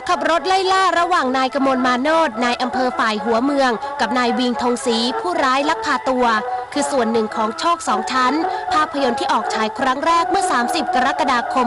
ากขับรถไล่ล่าระหว่างนายกมลมาโนดนายอำเภอฝ่ายหัวเมือง กับนายวิงธงศรีผู้ร้ายลักพาตัว คือส่วนหนึ่งของโชคสองชั้น ภาพยนตร์ที่ออกฉายครั้งแรกเมื่อ 30 กรกฎาคม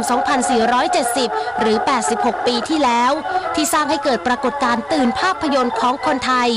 2470 หรือ 86 ปีที่แล้ว ที่สร้างให้เกิดปรากฏการณ์ตื่นภาพยนตร์ของคนไทย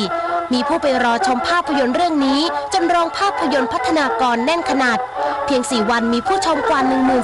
มีผู้ไปรอชมภาพยนตร์เรื่องนี้ นโรงภาพยนตร์พัฒนากรแน่นขนาด เพียง 4 วันมีผู้ชมกว่า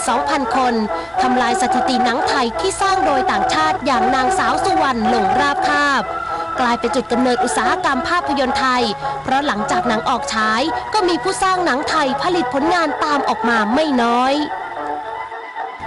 12,000 คนทำลายสถิติหนังไทยที่สร้างโดยต่างชาติอย่างนางสาวสุวรรณหลงราบคาบ กลายเป็นจุดกำเนิดอุตสาหกรรมภาพยนตร์ไทย เพราะหลังจากหนังออกฉายก็มีผู้สร้างหนังไทยผลิตผลงานตามออกมาไม่น้อย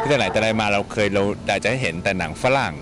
ที่แต่ไหนแต่ไรมาเราเคยเราได้จะเห็นแต่หนังฝรั่ง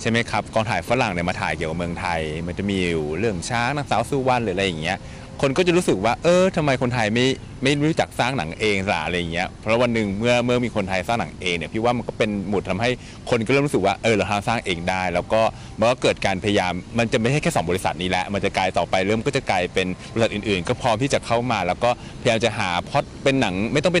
ใช่ไหมครับกองถ่ายฝรั่งเนี่ยมาถ่ายเกี่ยวกับเมืองไทย มันจะมีอยู่เรื่องช้างนางสาวสุวรรณหรืออะไรอย่างเงี้ย คนก็จะรู้สึกว่า เออทำไมคนไทยไม่ไม่รู้จักสร้างหนังเองล่ะอะไรอย่างเงี้ยเพราะวันหนึ่งเมื่อเมื่อมีคนไทยสร้างหนังเองเนี่ยพี่ว่ามันก็เป็นหมุดทำให้คนก็เริ่มรู้สึกว่าเออเราทำสร้างเองได้ แล้วก็มันก็เกิดการพยายามมันจะไม่ใช่แค่สองบริษัทนี้แหละมันจะกลายต่อไปเริ่มก็จะกลายเป็นบริษัทอื่นๆ ก็พร้อมที่จะเข้ามา แล้วก็พยายามจะหาพล็อดเป็นหนังไม่ต้องเป็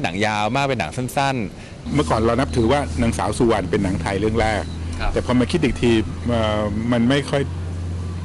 นหนังยาวมากเป็นหนังสั้น ๆ เมื่อก่อนเรานับถือว่านางสาวสุวรรณเป็นหนังไทยเรื่องแรกครับแต่พอมาคิดอีกทีเอ่อมันไม่ค่อย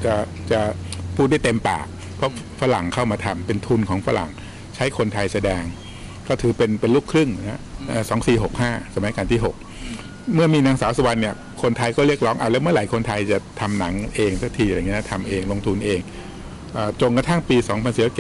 จะจะพูดได้เต็มปากเพ ราะฝรั่งเข้ามาทำเป็นทุนของฝรั่งใช้คนไทยแสดง ก็ถือเป็นเป็นลูกครึ่งนะสองสี่หกห้าสมัยการที่หกเมื่อมีนางสาวสุวรรณเนี่ยคนไทยก็เรียกร้องเอาแล้วเมื่อไหร่คนไทยจะทำหนังเองสักทีอะไรเงี้ยทำเองลงทุนเองจนกระทั่งปี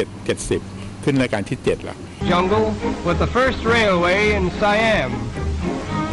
2470 ขึ้นรายการที่7แล้ว jungle was the first railway in Siam.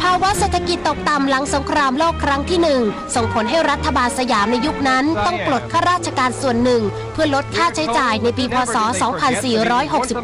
ภาวะเศรษฐกิจตกต่ำหลังสงครามโลกครั้งที่หนึ่งส่งผลให้รัฐบาลสยามในยุคนั้นต้องปลดข้าราชการส่วนหนึ่ง เพื่อลดค่าใช้จ่ายในปีพศ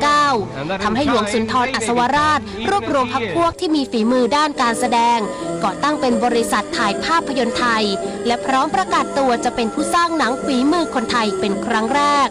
2469 ทำให้หลวงสุนทรอัศวราช รวบรวมพรรคพวกที่มีฝีมือด้านการแสดง ก่อตั้งเป็นบริษัทถ่ายภาพยนตร์ไทย และพร้อมประกาศตัวจะเป็นผู้สร้างหนังฝีมือคนไทยเป็นครั้งแรก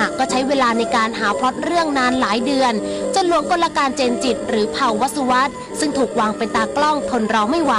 หากก็ใช้เวลาในการหาพล็อตเรื่องนานหลายเดือน จนหลวงกลการเจนจิต หรือเผ่าวสุวัตซึ่งถูกวางเป็นตากล้องทนรอไม่ไหว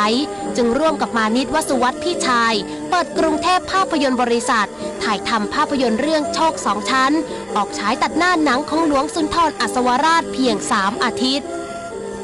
จึงร่วมกับมานิตวสุวัตพี่ชาย เปิดกรุงเทพภาพยนตร์บริษัท ถ่ายทำภาพยนตร์เรื่องโชคสองชั้น ออกฉายตัดหน้าหนังของหลวงสุนทรอัศวราชเพียง 3 อาทิตย์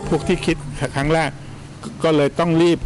พวกที่คิดครั้งแรกก็เลยต้องรีบ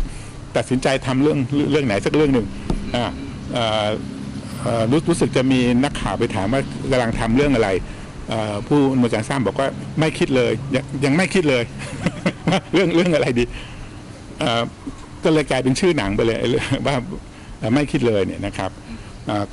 ตัดสินใจทำเรื่องเรื่องไหนสักเรื่องหนึ่งอ่าอ่อเอ่อ รู้รู้สึกจะมีนักข่าวไปถามว่ากำลังทำเรื่องอะไร ผู้อำนวยการสร้างบอกว่าไม่คิดเลยยังยังไม่คิดเลย เรื่องเรื่องอะไรดีก็เลยกลายเป็นชื่อหนังไปเลยว่าไม่คิดเลยเนี่ยนะครับ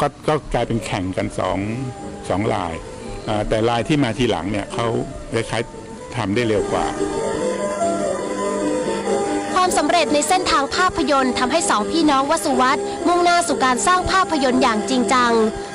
ก็ก็กลายเป็นแข่งกันสองสองลาย แต่ลายที่มาทีหลังเนี่ยเขาคล้ายๆทำได้เร็วกว่า ความสำเร็จในเส้นทางภาพยนตร์ทำให้สองพี่น้องวสุวัตมุ่งหน้าสู่การสร้างภาพยนตร์อย่างจริงจัง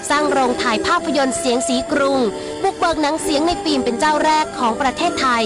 สร้างโรงถ่ายภาพยนตร์เสียงสีกรุง บุกเบิกหนังเสียงในฟิล์มเป็นเจ้าแรกของประเทศไทย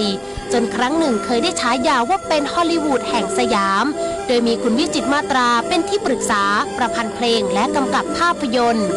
จนครั้งหนึ่งเคยได้ฉายาว่าเป็นฮอลลีวูดแห่งสยาม โดยมีคุณวิจิตมาตราเป็นที่ปรึกษา ประพันธ์เพลงและกำกับภาพยนตร์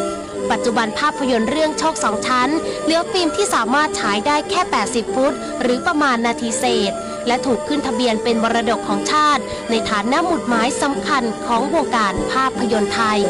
ปัจจุบันภาพยนตร์เรื่องโชคสองชั้นเหลือฟิล์มที่สามารถฉายได้แค่ 80 ฟุต หรือประมาณนาทีเศษ และถูกขึ้นทะเบียนเป็นมรดกของชาติ ในฐานะหมุดหมายสำคัญของวงการภาพยนตร์ไทย